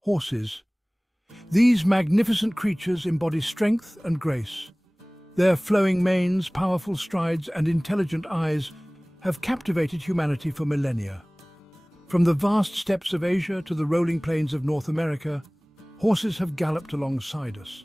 horses. These magnificent creatures embody strength and grace. Their flowing manes, powerful strides and intelligent eyes have captivated humanity for millennia. From the vast steppes of Asia to the rolling plains of North America, horses have galloped alongside us.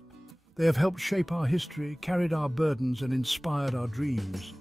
They have helped shape our history, carried our burdens and inspired our dreams.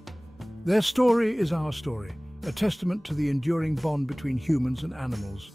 Their story is our story, a testament to the enduring bond between humans and animals.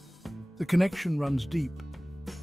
The connection runs deep.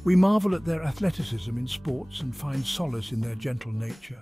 We marvel at their athleticism in sports and find solace in their gentle nature.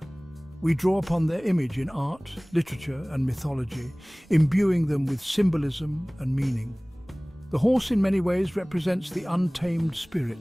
We draw upon their image in art, literature and mythology, imbuing them with symbolism and meaning. The horse in many ways represents the untamed spirit,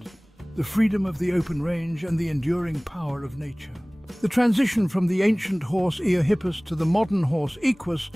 the freedom of the open range and the enduring power of nature. The transition from the ancient horse Eohippus to the modern horse Equus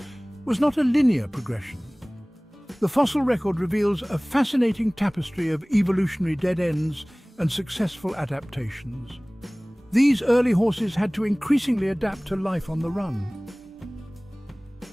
was not a linear progression. The fossil record reveals a fascinating tapestry of evolutionary dead ends and successful adaptations. These early horses had to increasingly adapt to life on the run.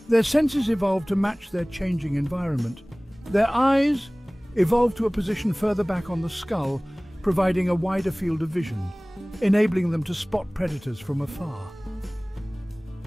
Their senses evolved to match their changing environment. Their eyes evolved to a position further back on the skull, providing a wider field of vision, enabling them to spot predators from afar.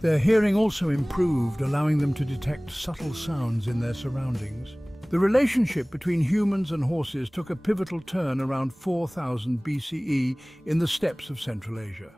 Their hearing also improved, allowing them to detect subtle sounds in their surroundings. The relationship between humans and horses took a pivotal turn around 4000 BCE in the steppes of Central Asia.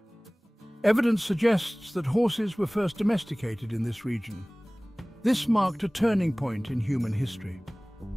Evidence suggests that horses were first domesticated in this region. This marked a turning point in human history.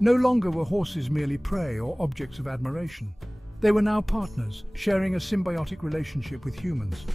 No longer were horses merely prey or objects of admiration. They were now partners, sharing a symbiotic relationship with humans.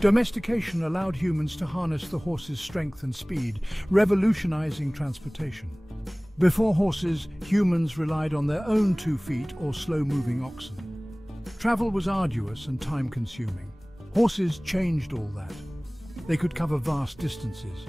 Domestication allowed humans to harness the horse's strength and speed, revolutionizing transportation. Before horses, humans relied on their own two feet or slow-moving oxen. Travel was arduous and time-consuming. Horses changed all that. They could cover vast distances.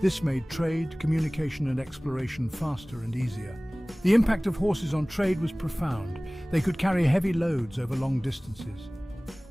This made trade, communication and exploration faster and easier. The impact of horses on trade was profound. They could carry heavy loads over long distances.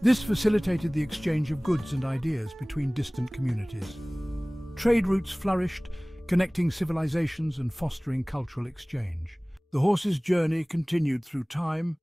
This facilitated the exchange of goods and ideas between distant communities. Trade routes flourished connecting civilizations and fostering cultural exchange. The horse's journey continued through time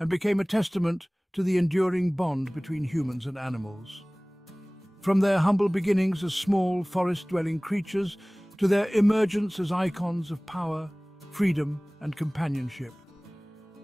and became a testament to the enduring bond between humans and animals. From their humble beginnings as small forest-dwelling creatures to their emergence as icons of power, freedom and companionship,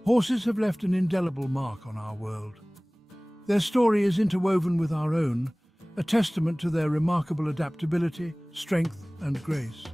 horses have left an indelible mark on our world. Their story is interwoven with our own, a testament to their remarkable adaptability, strength and grace.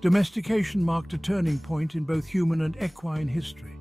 Domestication marked a turning point in both human and equine history.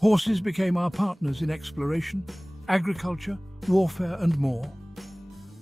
Horses became our partners in exploration, agriculture, warfare and more.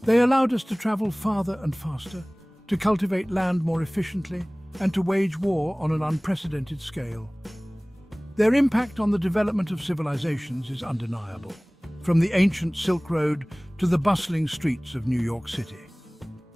They allowed us to travel farther and faster, to cultivate land more efficiently and to wage war on an unprecedented scale. Their impact on the development of civilizations is undeniable from the ancient Silk Road to the bustling streets of New York City.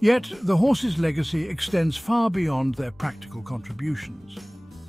Yet, the horse's legacy extends far beyond their practical contributions.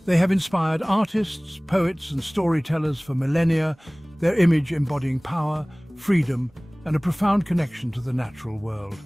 They have inspired artists, poets and storytellers for millennia, their image embodying power, freedom and a profound connection to the natural world.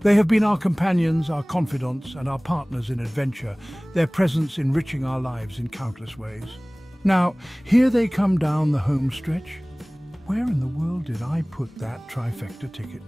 They have been our companions, our confidants and our partners in adventure, their presence enriching our lives in countless ways. Now, here they come down the home stretch, where in the world did I put that trifecta ticket?